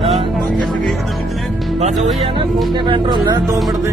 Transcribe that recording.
ਆ ਗਈ ਹਾਂ ਕਿੱਥੇ ਗਈ ਕਿੱਥੇ ਬਸ ਉਹੀ ਆ ਨਾ, ਮੌਕੇ ਬੈਂਟਰ ਹੁੰਦਾ 2 ਮਿੰਟ ਦੇ